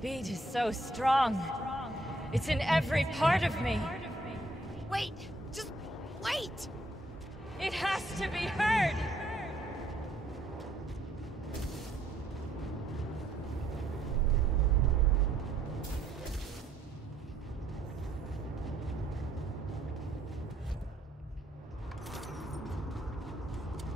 beat is so strong. It's in every part of me. Wait! Just wait! It has to be heard!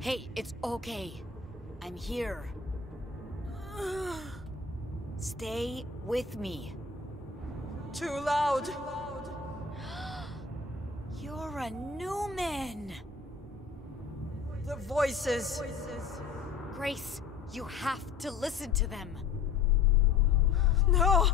Hey, it's okay. I'm here. Stay with me. Too loud. You're a Numen! The voices. Grace, you have to listen to them. No.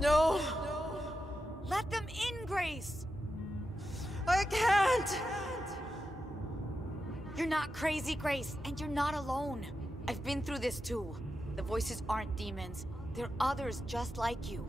No. Let them in, Grace! I can't. You're not crazy, Grace, and you're not alone. I've been through this too. The voices aren't demons, they're others just like you.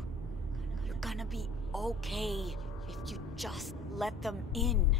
You're gonna be okay if you just let them in.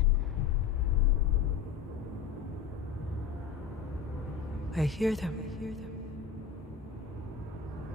I hear them. I hear them.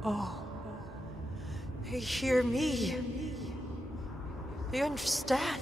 Oh. They hear me. They understand.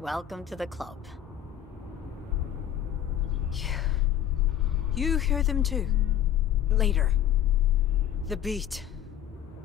Welcome to the club. You hear them too. Later, The beat.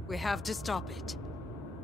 We have to stop it.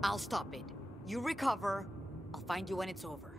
I'll stop it. You recover. I'll find you when it's over.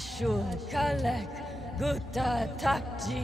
Ashur Kalek Guta Takji.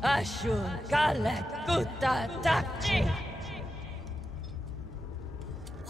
Ashur Kalek Guta Takji.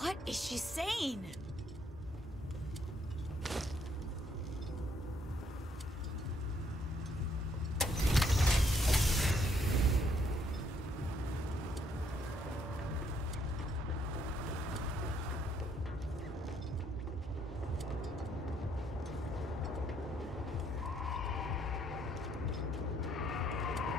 What is she saying?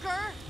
根儿。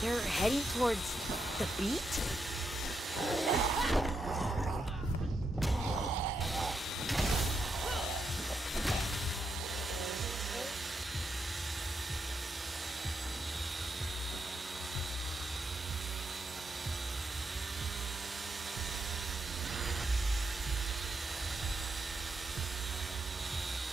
They're heading towards the beat?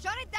Shut it down!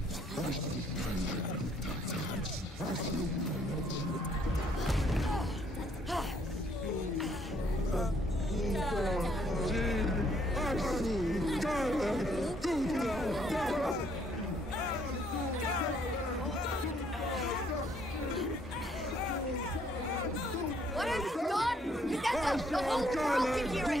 The whole world can hear it!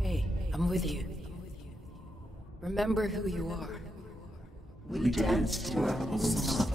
Hey, I'm with you. Remember who you are. We dance to our own song.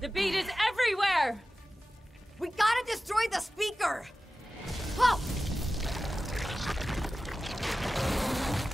The beat is everywhere! We gotta destroy the speaker! Oh!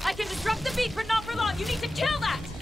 I can disrupt the beat, but not for long. You need to kill that!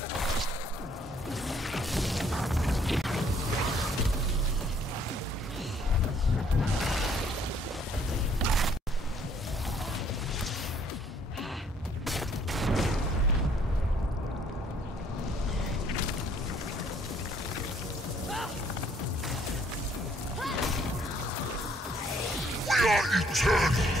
Eternal.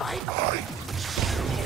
You